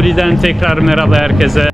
Napoli'den tekrar merhaba herkese.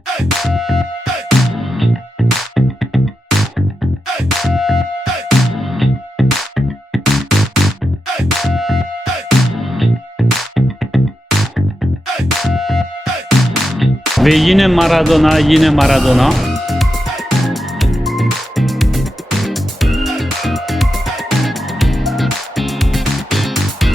Ve yine Maradona, yine Maradona.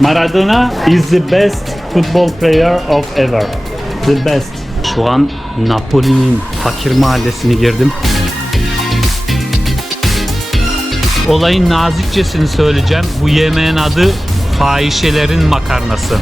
Maradona is the best football player of ever. The best. Şu an Napoli'nin fakir mahallesine girdim. Olayın nazikçesini söyleyeceğim. Bu yemeğin adı fahişelerin makarnası.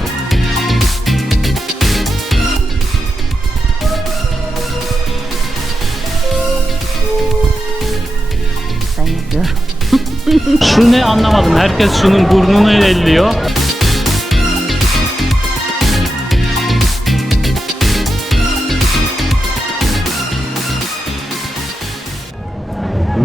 Ben yapıyorum. Şu ne anlamadım. Herkes şunun burnunu elliyor.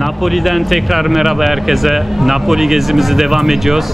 Napoli'den tekrar merhaba herkese. Napoli gezimizi devam ediyoruz.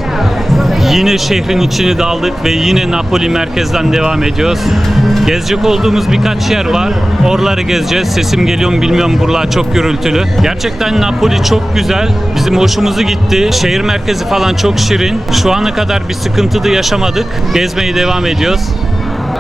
Yine şehrin içini daldık ve yine Napoli merkezden devam ediyoruz. Gezecek olduğumuz birkaç yer var. Oraları gezeceğiz. Sesim geliyor mu bilmiyorum. Buralar çok gürültülü. Gerçekten Napoli çok güzel. Bizim hoşumuzu gitti. Şehir merkezi falan çok şirin. Şu ana kadar bir sıkıntı da yaşamadık. Gezmeye devam ediyoruz.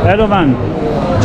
Hello.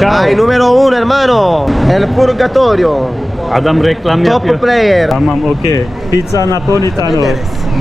Ciao. Ai, numero uno, hermano. El Purgatorio. Adam reklam Top yapıyor. player. Tamam okey. Pizza Napolitano.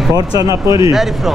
Forza Napoli. Where from?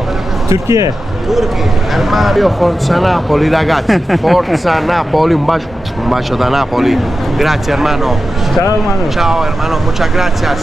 Türkiye. Turchi. Hermano, io Forza Napoli, ragazzi. Forza Napoli, un bacio, un bacio da Napoli. Grazie, hermano. Ciao mano. Ciao, hermano, muchas gracias.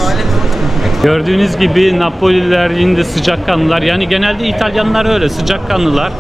Gördüğünüz gibi Napolililer yine de sıcakkanlılar. Yani genelde İtalyanlar öyle sıcakkanlılar.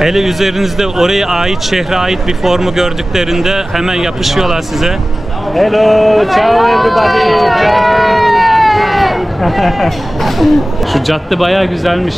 Hele üzerinizde oraya ait, şehre ait bir formu gördüklerinde hemen yapışıyorlar size. Hello, ciao everybody. Şu cadde bayağı güzelmiş.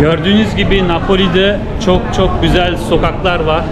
Gördüğünüz gibi Napoli'de çok çok güzel sokaklar var.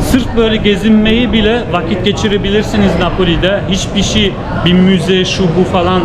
Sırf böyle gezinmeyi bile vakit geçirebilirsiniz Napoli'de. Hiçbir şey, bir müze, şu bu falan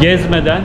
gezmeden.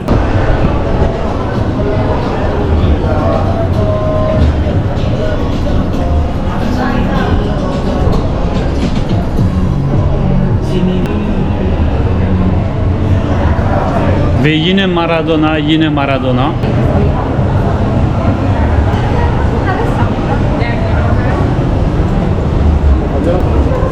Ve yine Maradona, yine Maradona.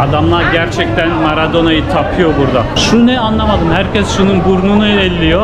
Adamlar gerçekten Maradona'yı tapıyor burada. Şu ne anlamadım. Herkes şunun burnunu elliyor.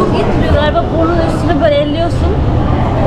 Uğur getiriyor galiba burnun üstüne böyle elliyorsun.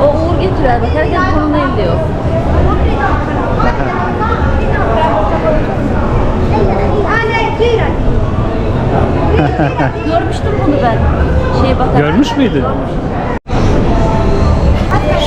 O uğur getiriyor galiba. Herkes burnunu elliyor. Görmüştüm bunu ben. Şey bakarak. Görmüş müydün?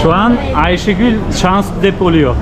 Şu an Ayşegül şans depoluyor.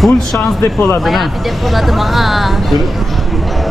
Full şans depoladın ha. Bayağı bir depoladım ha. Dur.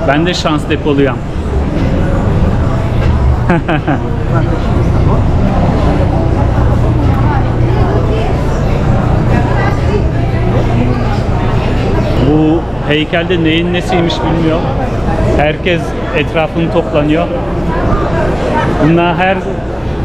Ben de şans depoluyam. Bu heykelde neyin nesiymiş bilmiyorum. Herkes etrafını toplanıyor. Bunlar her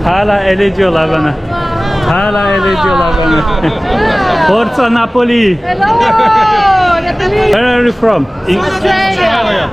hala el ediyorlar bana. Hala el ediyorlar bana. Forza Napoli. Hello, Natalie. Where are you from? In- Australia.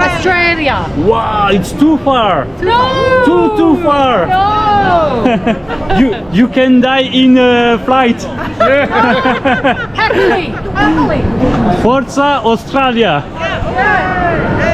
Australia. Wow, it's too far. No. Too too far. No. You you can die in a flight. Happily. Happily. Forza Australia.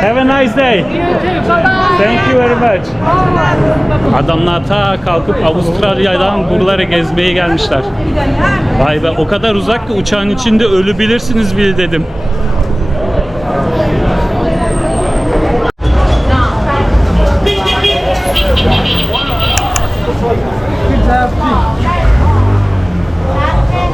Have a nice day. Thank you very much. Adamlar ta kalkıp Avustralya'dan buralara gezmeye gelmişler. Vay be o kadar uzak ki uçağın içinde ölebilirsiniz bile dedim.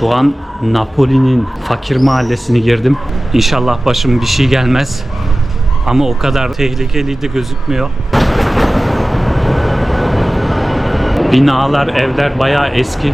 Şu an Napoli'nin fakir mahallesini girdim. İnşallah başıma bir şey gelmez. Ama o kadar tehlikeli de gözükmüyor. Binalar, evler bayağı eski.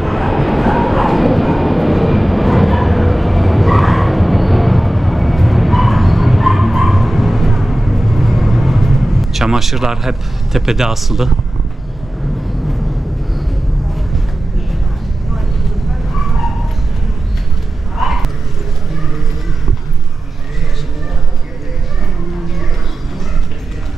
Çamaşırlar hep tepede asılı.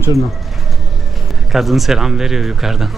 Buongiorno. Kadın selam veriyor yukarıdan.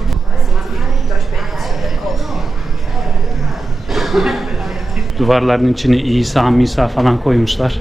Duvarların içine İsa, Misa falan koymuşlar.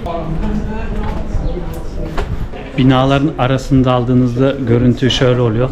Binaların arasında aldığınızda görüntü şöyle oluyor.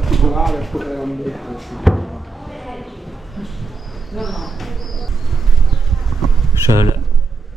Şöyle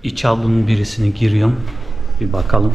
iç avlunun birisini giriyorum. Bir bakalım.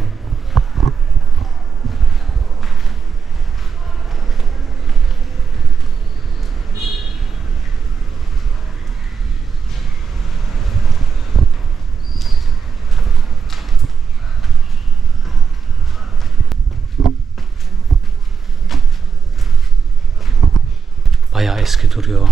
Bayağı eski duruyor.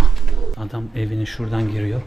Adam evini şuradan giriyor.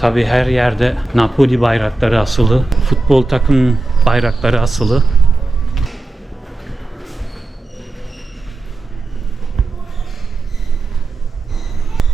Tabi her yerde Napoli bayrakları asılı. Futbol takım bayrakları asılı.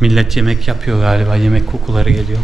Millet yemek yapıyor galiba. Yemek kokuları geliyor.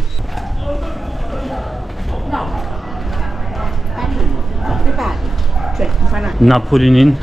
Napoli'nin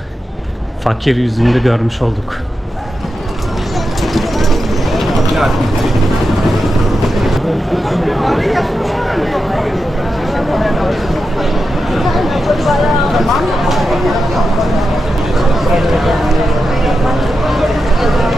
fakir yüzünü görmüş olduk.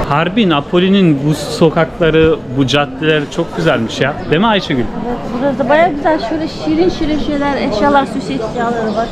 Harbi Napoli'nin bu sokakları, bu caddeler çok güzelmiş ya. Değil mi Ayşegül? Evet, burası baya güzel. Şöyle şirin şirin şeyler, eşyalar, süs eşyaları var.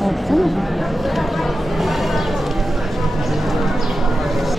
Baksana.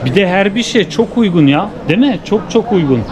Bir de her bir şey çok uygun ya. Değil mi? Çok çok uygun.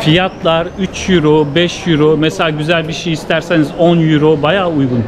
Fiyatlar 3 euro, 5 euro. Mesela güzel bir şey isterseniz 10 euro. Bayağı uygun.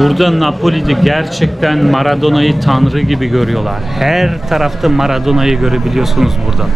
Burada Napoli'de gerçekten Maradona'yı tanrı gibi görüyorlar. Her tarafta Maradona'yı görebiliyorsunuz burada.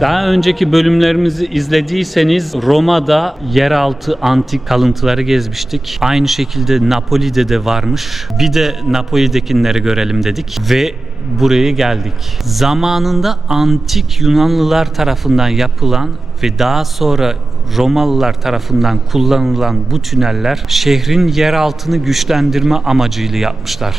Daha önceki bölümlerimizi izlediyseniz Roma'da yeraltı antik kalıntıları gezmiştik. Aynı şekilde Napoli'de de varmış. Bir de Napoli'dekileri görelim dedik ve buraya geldik. Zamanında antik Yunanlılar tarafından yapılan ve daha sonra Romalılar tarafından kullanılan bu tüneller şehrin yeraltını güçlendirme amacıyla yapmışlar.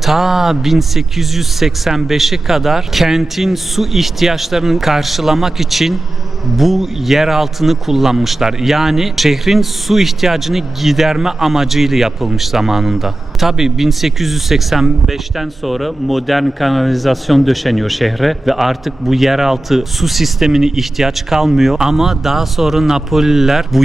Ta 1885'e kadar kentin su ihtiyaçlarını karşılamak için bu yer altını kullanmışlar. Yani şehrin su ihtiyacını giderme amacıyla yapılmış zamanında. Tabi 1885'ten sonra modern kanalizasyon döşeniyor şehre ve artık bu yeraltı su sistemine ihtiyaç kalmıyor. Ama daha sonra Napolililer bu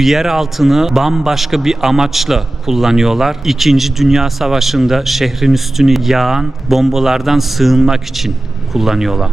yer altını bambaşka bir amaçla kullanıyorlar. İkinci Dünya Savaşı'nda şehrin üstünü yağan bombalardan sığınmak için kullanıyorlar.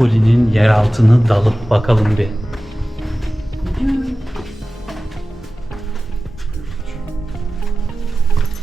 Napoli'nin yeraltını dalıp bakalım bir.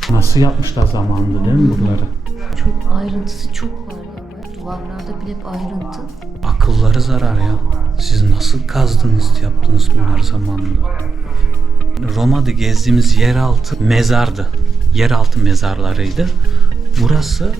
Nasıl yapmışlar zamanında değil mi buraları? Çok ayrıntısı çok var ya. Duvarlarda bile hep ayrıntı. Akılları zarar ya. Siz nasıl kazdınız yaptınız bunlar zamanında? Roma'da gezdiğimiz yeraltı mezardı. Yeraltı mezarlarıydı. Burası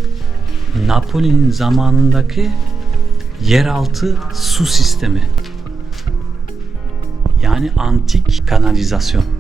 Napoli'nin zamanındaki yeraltı su sistemi. Yani antik kanalizasyon.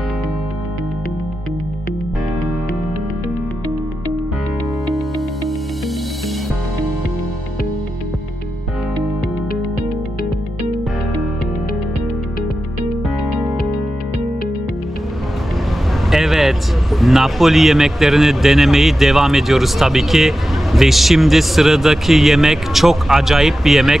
Napoli yemeklerini denemeyi devam ediyoruz tabii ki. Ve şimdi sıradaki yemek çok acayip bir yemek.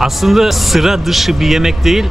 Aslında sıra dışı bir yemek değil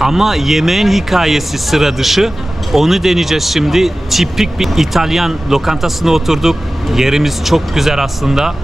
ama yemeğin hikayesi sıra dışı. Onu deneyeceğiz şimdi. Tipik bir İtalyan lokantasına oturduk. Yerimiz çok güzel aslında.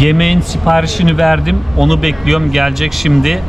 Yemeğin siparişini verdim. Onu bekliyorum. Gelecek şimdi.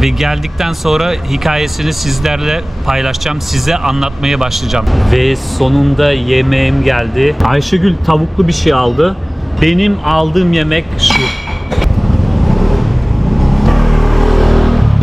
Ve geldikten sonra hikayesini sizlerle paylaşacağım. Size anlatmaya başlayacağım. Ve sonunda yemeğim geldi. Ayşegül tavuklu bir şey aldı. Benim aldığım yemek şu.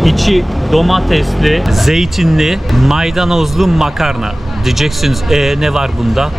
İçi domatesli, zeytinli, maydanozlu makarna. Diyeceksiniz e, ne var bunda?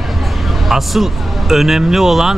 Asıl önemli olan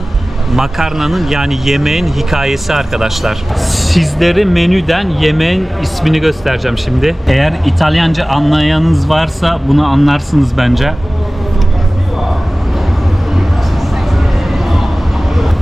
makarnanın yani yemeğin hikayesi arkadaşlar. Sizlere menüden yemeğin ismini göstereceğim şimdi. Eğer İtalyanca anlayanınız varsa bunu anlarsınız bence.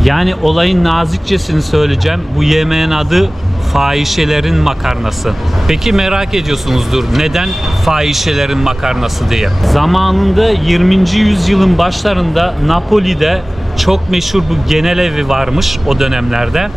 Yani olayın nazikçesini söyleyeceğim. Bu yemeğin adı fahişelerin makarnası. Peki merak ediyorsunuzdur neden fahişelerin makarnası diye. Zamanında 20. yüzyılın başlarında Napoli'de çok meşhur bu genel evi varmış o dönemlerde.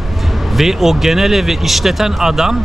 Ve o genel evi işleten adam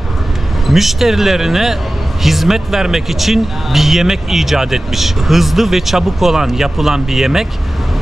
müşterilerine hizmet vermek için bir yemek icat etmiş. Hızlı ve çabuk olan yapılan bir yemek.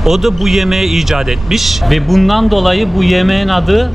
O da bu yemeği icat etmiş ve bundan dolayı bu yemeğin adı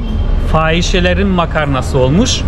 fahişelerin makarnası olmuş.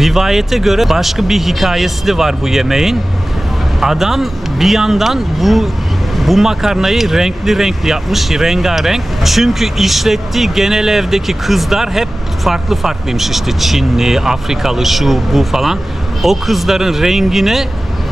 Rivayete göre başka bir hikayesi de var bu yemeğin. Adam bir yandan bu bu makarnayı renkli renkli yapmış, rengarenk. Çünkü işlettiği genel evdeki kızlar hep farklı farklıymış işte Çinli, Afrikalı, şu bu falan. O kızların rengini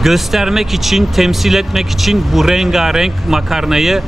göstermek için, temsil etmek için bu rengarenk makarnayı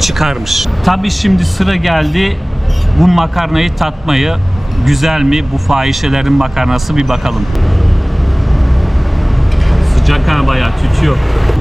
çıkarmış. Tabi şimdi sıra geldi bu makarnayı tatmayı. Güzel mi bu fahişelerin makarnası bir bakalım. Ha bayağı tütüyor.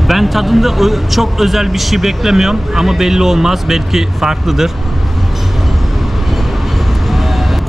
Ben tadında çok özel bir şey beklemiyorum ama belli olmaz. Belki farklıdır.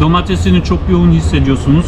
Domatesini çok yoğun hissediyorsunuz.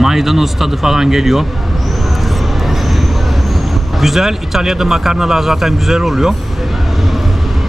Maydanoz tadı falan geliyor. Güzel. İtalya'da makarnalar zaten güzel oluyor.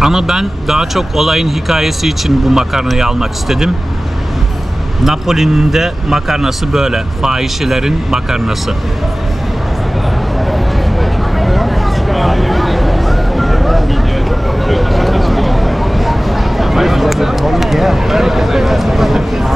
Ama ben daha çok olayın hikayesi için bu makarnayı almak istedim. Napoli'nin de makarnası böyle. Fahişelerin makarnası.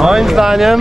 Moim zdaniem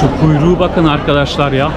Şu kuyruğu bakın arkadaşlar ya.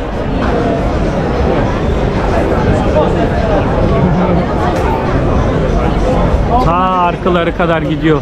Ta arkaları kadar gidiyor.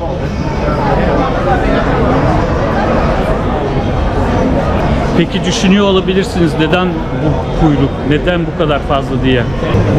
Peki düşünüyor olabilirsiniz neden bu kuyruk, neden bu kadar fazla diye.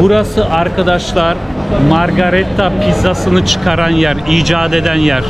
Burası arkadaşlar Margaretta pizzasını çıkaran yer, icat eden yer.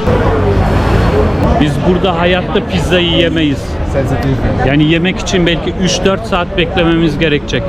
Biz burada hayatta pizzayı yemeyiz. Yani yemek için belki 3-4 saat beklememiz gerekecek.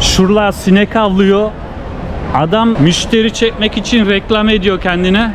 Şurla sinek avlıyor. Adam müşteri çekmek için reklam ediyor kendine.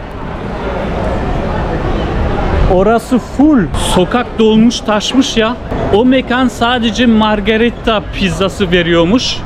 Orası full. Sokak dolmuş taşmış ya. O mekan sadece margarita pizzası veriyormuş.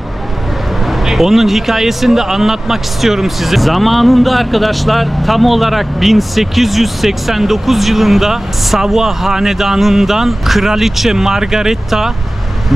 Onun hikayesini de anlatmak istiyorum size. Zamanında arkadaşlar tam olarak 1889 yılında Savoy hanedanından Kraliçe Margareta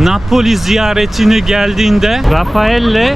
Napoli ziyaretine geldiğinde Raffaelle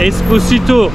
Esposito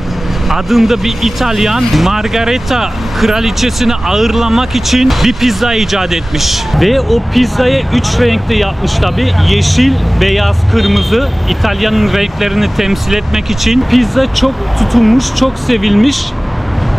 adında bir İtalyan Margareta kraliçesini ağırlamak için bir pizza icat etmiş. Ve o pizzayı üç renkte yapmış tabi. Yeşil, beyaz, kırmızı İtalya'nın renklerini temsil etmek için. Pizza çok tutulmuş, çok sevilmiş.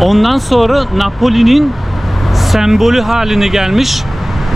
Ondan sonra Napoli'nin sembolü haline gelmiş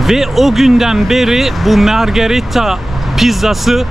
ve o günden beri bu Margarita pizzası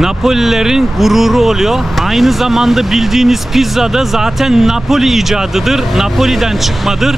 Napolilerin gururu oluyor. Aynı zamanda bildiğiniz pizza da zaten Napoli icadıdır. Napoli'den çıkmadır.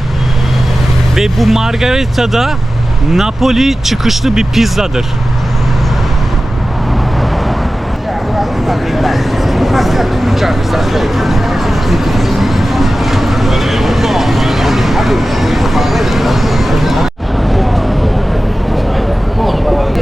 Ve bu Margarita da Napoli çıkışlı bir pizzadır.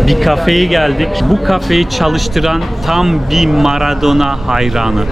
Bir kafeye geldik. Bu kafeyi çalıştıran tam bir Maradona hayranı.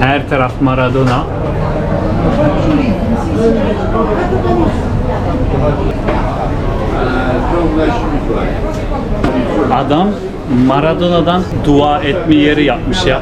Her taraf Maradona. Adam Maradona'dan dua etme yeri yapmış ya.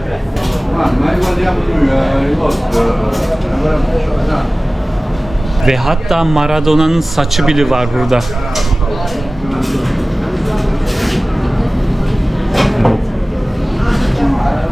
Ve hatta Maradona'nın saçı bile var burada.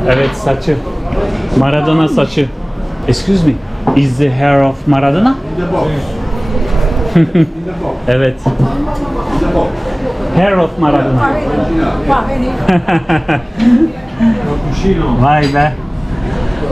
Evet saçı. Maradona saçı. Excuse me. Is the hair of Maradona? evet. Hair of Maradona. Vay be.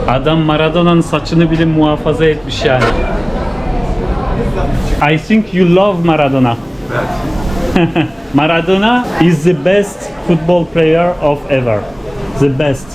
Adam Maradona'nın saçını bile muhafaza etmiş yani. I think you love Maradona. Maradona is the best football player of ever. The best.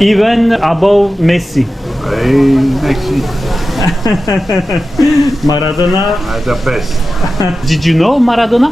Even above Messi. Hey, Messi Maradona. are the best. Did you know Maradona?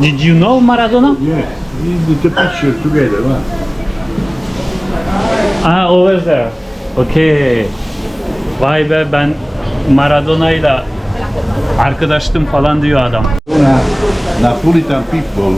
Did you know Maradona? Yeah, we did the picture together. Huh? Ah, over there. Okay. Vay be ben Maradona'yla arkadaştım falan diyor adam. Now, Napolitan people,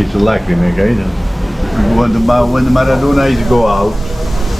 it's in again. When the, when the Maradona is go out,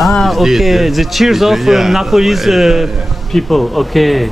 Ah, It's this, okay. yeah. The cheers of uh, yeah. Napoli's uh, people. Okay.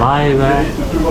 Vay be.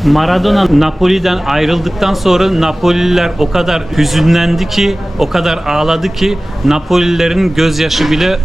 Maradona Napoli'den ayrıldıktan sonra Napolililer o kadar hüzünlendi ki, o kadar ağladı ki Napolililerin gözyaşı bile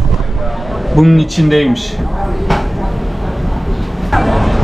bunun içindeymiş.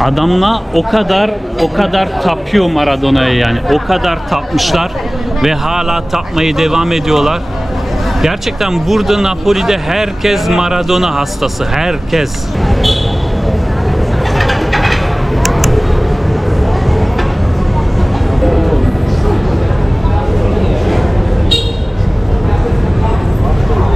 Adamla o kadar o kadar tapıyor Maradona'ya yani. O kadar tapmışlar ve hala tapmaya devam ediyorlar. Gerçekten burada Napoli'de herkes Maradona hastası. Herkes.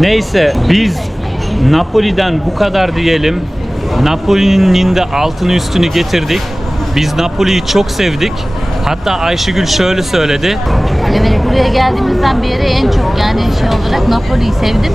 Neyse biz Napoli'den bu kadar diyelim. Napoli'nin de altını üstünü getirdik. Biz Napoli'yi çok sevdik. Hatta Ayşegül şöyle söyledi. Evet buraya geldiğimizden beri en çok yani şey olarak Napoli'yi sevdim.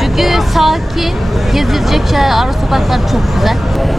Çünkü sakin, gezilecek şeyler, ara sokaklar çok güzel.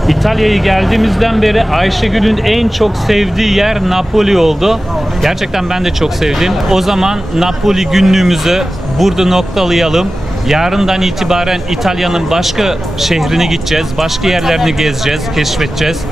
İtalya'ya geldiğimizden beri Ayşegül'ün en çok sevdiği yer Napoli oldu. Gerçekten ben de çok sevdim. O zaman Napoli günlüğümüzü burada noktalayalım. Yarından itibaren İtalya'nın başka şehrine gideceğiz. Başka yerlerini gezeceğiz, keşfedeceğiz.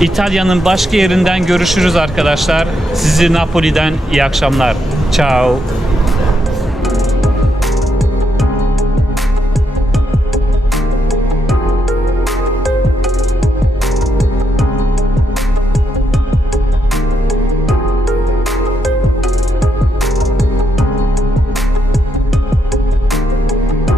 İtalya'nın başka yerinden görüşürüz arkadaşlar. Sizi Napoli'den iyi akşamlar. Ciao.